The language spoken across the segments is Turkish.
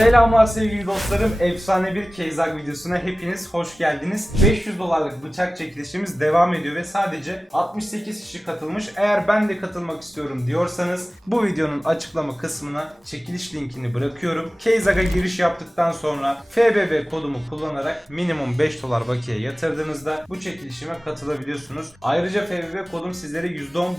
Selamlar sevgili dostlarım. Efsane bir Keyzak videosuna hepiniz hoş geldiniz. 500 dolarlık bıçak çekilişimiz devam ediyor ve sadece 68 kişi katılmış. Eğer ben de katılmak istiyorum diyorsanız bu videonun açıklama kısmına çekiliş linkini bırakıyorum. Keyzak'a giriş yaptıktan sonra FBB kodumu kullanarak minimum 5 dolar bakiye yatırdığınızda bu çekilişime katılabiliyorsunuz. Ayrıca FBB kodum sizlere %10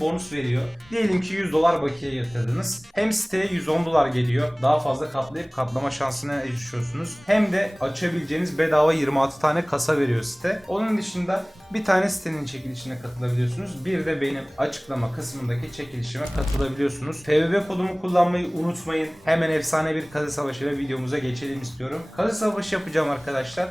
bonus veriyor. Diyelim ki 100 dolar bakiye yatırdınız. Hem siteye 110 dolar geliyor. Daha fazla katlayıp katlama şansına erişiyorsunuz. Hem de açabileceğiniz bedava 26 tane kasa veriyor site. Onun dışında bir tane sitenin çekilişine katılabiliyorsunuz. Bir de benim açıklama kısmındaki çekilişime katılabiliyorsunuz. FBB kodumu kullanmayı unutmayın. Hemen efsane bir kazı savaşıyla videomuza geçelim istiyorum. Kazı savaşı yapacağım arkadaşlar.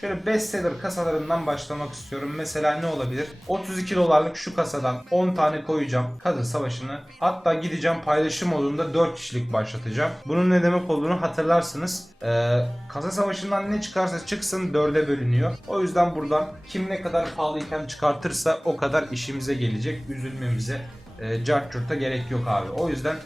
Şöyle bestseller kasalarından başlamak istiyorum. Mesela ne olabilir? 32 dolarlık şu kasadan 10 tane koyacağım. Kazı savaşını. Hatta gideceğim paylaşım modunda 4 kişilik başlatacağım. Bunun ne demek olduğunu hatırlarsınız. Ee, kasa savaşından ne çıkarsa çıksın 4'e bölünüyor. O yüzden buradan kim ne kadar pahalı item çıkartırsa o kadar işimize gelecek. Üzülmemize, e, cart curta gerek yok abi. O yüzden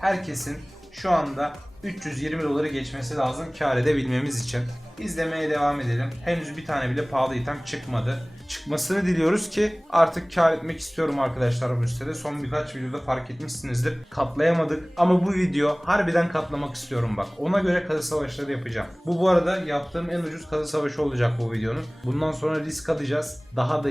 herkesin şu anda 320 doları geçmesi lazım kar edebilmemiz için. İzlemeye devam edelim. Henüz bir tane bile pahalı item çıkmadı. Çıkmasını diliyoruz ki artık kar etmek istiyorum arkadaşlar bu sitede. Son birkaç videoda fark etmişsinizdir. Katlayamadık ama bu video harbiden katlamak istiyorum bak. Ona göre kazı savaşları yapacağım. Bu bu arada yaptığım en ucuz kazı savaşı olacak bu videonun. Bundan sonra risk alacağız. Daha da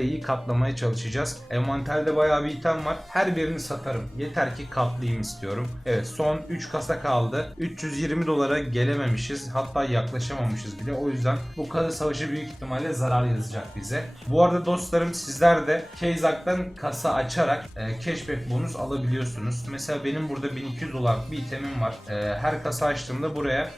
iyi katlamaya çalışacağız. Envanterde bayağı bir item var. Her birini satarım. Yeter ki katlayayım istiyorum. Evet son 3 kasa kaldı. 320 dolara gelememişiz. Hatta yaklaşamamışız bile. O yüzden bu kazı savaşı büyük ihtimalle zarar yazacak bize. Bu arada dostlarım sizler de Keyzak'tan kasa açarak e, cashback bonus alabiliyorsunuz. Mesela benim burada 1200 dolar bir itemim var. E, her kasa açtığımda buraya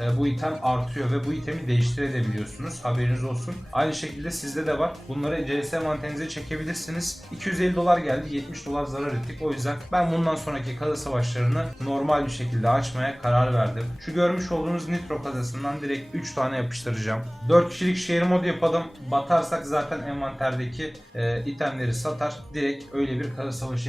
e, bu item artıyor ve bu itemi değiştirebiliyorsunuz. Haberiniz olsun. Aynı şekilde sizde de var. Bunları CS manteninize çekebilirsiniz. 250 dolar geldi. 70 dolar zarar ettik. O yüzden ben bundan sonraki kasa savaşlarını normal bir şekilde açmaya karar verdim. Şu görmüş olduğunuz Nitro kasasından direkt 3 tane yapıştıracağım. 4 kişilik share mod yapalım. Batarsak zaten envanterdeki e, itemleri satar. Direkt öyle bir kasa savaşı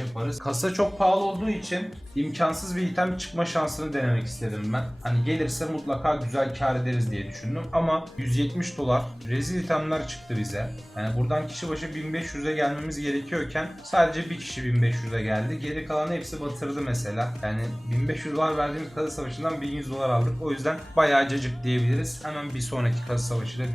yaparız. Kasa çok pahalı olduğu için imkansız bir item çıkma şansını denemek istedim ben. Hani gelirse mutlaka güzel kar ederiz diye düşündüm. Ama 170 dolar rezil itemler çıktı bize. Yani buradan kişi başı 1500'e gelmemiz gerekiyorken sadece bir kişi 1500'e geldi. Geri kalan hepsi batırdı mesela. Yani 1500 dolar verdiğimiz kasa savaşından 1100 dolar aldık. O yüzden bayağı cacık diyebiliriz. Hemen bir sonraki kasa savaşıyla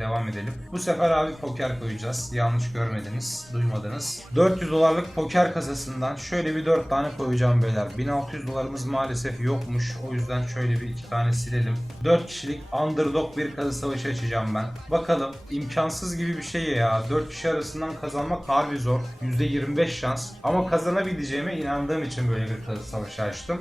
devam edelim. Bu sefer abi poker koyacağız. Yanlış görmediniz, duymadınız. 400 dolarlık poker kasasından şöyle bir 4 tane koyacağım beyler. 1600 dolarımız maalesef yokmuş. O yüzden şöyle bir 2 tane silelim. 4 kişilik underdog bir kasa savaşı açacağım ben. Bakalım imkansız gibi bir şey ya. 4 kişi arasından kazanmak harbi zor. %25 şans. Ama kazanabileceğime inandığım için böyle bir kasa savaşı açtım.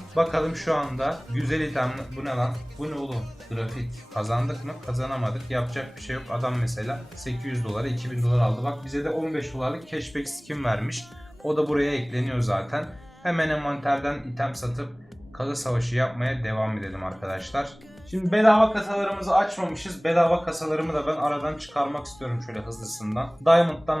Bakalım şu anda güzel item bu ne lan? Bu ne oğlum? Grafit. Kazandık mı? Kazanamadık. Yapacak bir şey yok. Adam mesela 800 dolara 2000 dolar aldı. Bak bize de 15 dolarlık cashback skin vermiş. O da buraya ekleniyor zaten. Hemen envanterden item satıp kasa savaşı yapmaya devam edelim arkadaşlar. Şimdi bedava kasalarımızı açmamışız. Bedava kasalarımı da ben aradan çıkarmak istiyorum şöyle hızlısından. Diamond'dan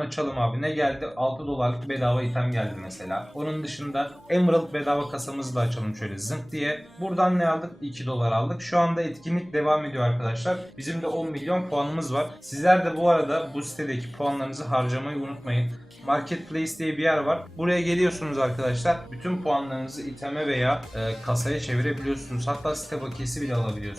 açalım abi. Ne geldi? 6 dolarlık bedava item geldi mesela. Onun dışında Emerald bedava kasamızı da açalım şöyle zınk diye. Buradan ne aldık? 2 dolar aldık. Şu anda etkinlik devam ediyor arkadaşlar. Bizim de 10 milyon puanımız var. Sizler de bu arada bu sitedeki puanlarınızı harcamayı unutmayın. Marketplace diye bir yer var. Buraya geliyorsunuz arkadaşlar. Bütün puanlarınızı iteme veya e, kasaya çevirebiliyorsunuz. Hatta site bakiyesi bile alabiliyorsunuz.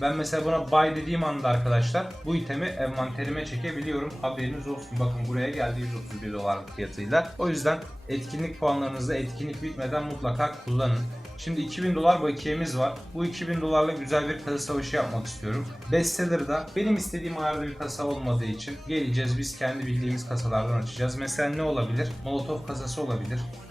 Ben mesela buna buy dediğim anda arkadaşlar bu itemi envanterime çekebiliyorum. Haberiniz olsun. Bakın buraya geldi 131 dolar fiyatıyla. O yüzden etkinlik puanlarınızı etkinlik bitmeden mutlaka kullanın. Şimdi 2000 dolar bakiyemiz var. Bu 2000 dolarla güzel bir kasa savaşı yapmak istiyorum. Bestseller'da benim istediğim ayarda bir kasa olmadığı için geleceğiz biz kendi bildiğimiz kasalardan açacağız. Mesela ne olabilir? Molotov kasası olabilir.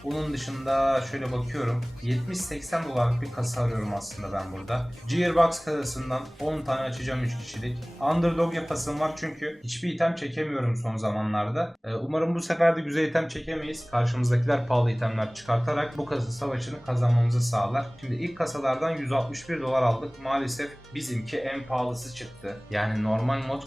Bunun dışında şöyle bakıyorum. 70-80 dolarlık bir kasa arıyorum aslında ben burada. Gearbox kasasından 10 tane açacağım 3 kişilik. Underdog yapasım var çünkü hiçbir item çekemiyorum son zamanlarda. Ee, Umarım bu sefer de güzel item çekemeyiz. Karşımızdakiler pahalı itemler çıkartarak bu kasa savaşını kazanmamızı sağlar. Şimdi ilk kasalardan 161 dolar aldık. Maalesef bizimki en pahalısı çıktı. Yani normal mod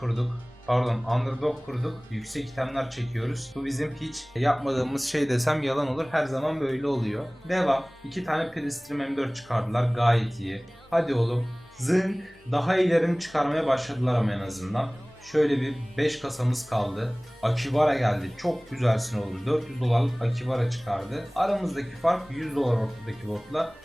kurduk. Pardon underdog kurduk. Yüksek itemler çekiyoruz. Bu bizim hiç yapmadığımız şey desem yalan olur. Her zaman böyle oluyor. Devam. İki tane Pilistrim M4 çıkardılar. Gayet iyi. Hadi oğlum. Zınk. Daha iyilerini çıkarmaya başladılar ama en azından. Şöyle bir 5 kasamız kaldı. Akibara geldi. Çok güzelsin oğlum. 400 dolarlık Akibara çıkardı. Aramızdaki fark 100 dolar ortadaki botla.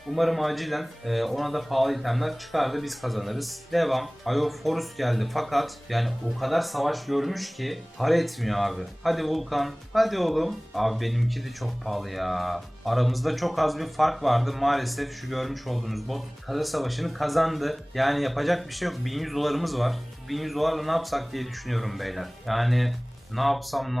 Umarım acilen e, ona da pahalı itemler çıkardı. Biz kazanırız. Devam. Ayo Forus geldi fakat yani o kadar savaş görmüş ki har etmiyor abi. Hadi Vulkan. Hadi oğlum. Abi benimki de çok pahalı ya. Aramızda çok az bir fark vardı. Maalesef şu görmüş olduğunuz bot kara savaşını kazandı. Yani yapacak bir şey yok. 1100 dolarımız var. 1100 dolarla ne yapsak diye düşünüyorum beyler. Yani ne yapsam ne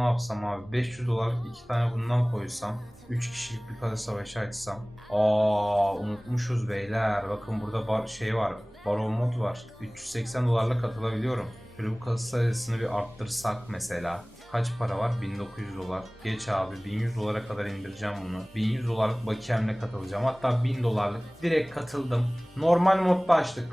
yapsam abi. 500 dolarlık iki tane bundan koysam. 3 kişilik bir kara savaşı açsam. Aa unutmuşuz beyler. Bakın burada bar, şey var. Baron mod var. 380 dolarla katılabiliyorum. Şöyle bu kasa sayısını bir arttırsak mesela. Kaç para var? 1900 dolar. Geç abi 1100 dolara kadar indireceğim bunu. 1100 dolarlık bakiyemle katılacağım. Hatta 1000 dolarlık. Direkt katıldım. Normal modda açtık.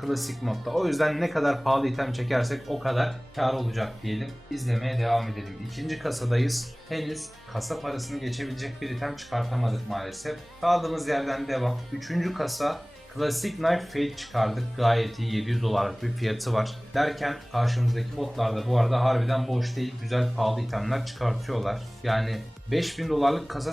Klasik modda. O yüzden ne kadar pahalı item çekersek o kadar kar olacak diyelim. İzlemeye devam edelim. İkinci kasadayız. Henüz kasa parasını geçebilecek bir item çıkartamadık maalesef. Kaldığımız yerden devam. Üçüncü kasa Klasik Knife Fade çıkardık. Gayet iyi 700 dolarlık bir fiyatı var. Derken karşımızdaki botlar da bu arada harbiden boş değil. Güzel pahalı itemler çıkartıyorlar. Yani 5000 dolarlık kasa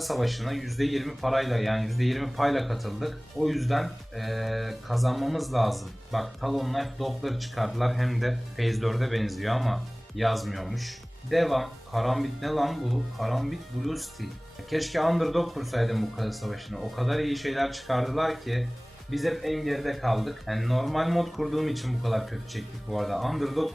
savaşına %20 parayla yani %20 payla katıldık. O yüzden eee, kazanmamız lazım. Bak Talon Knife Doppler çıkardılar hem de Phase 4'e benziyor ama yazmıyormuş. Devam. Karambit ne lan bu? Karambit Blue Steel. Keşke Underdog kursaydım bu kasa savaşını. O kadar iyi şeyler çıkardılar ki biz hep en geride kaldık. Yani normal mod kurduğum için bu kadar kötü çektik bu arada. Underdog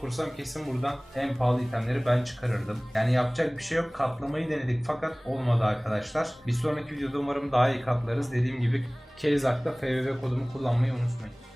kursam kesin buradan en pahalı itemleri ben çıkarırdım. Yani yapacak bir şey yok. Katlamayı denedik fakat olmadı arkadaşlar. Bir sonraki videoda umarım daha iyi katlarız. Dediğim gibi Kezak'ta FVV kodumu kullanmayı unutmayın.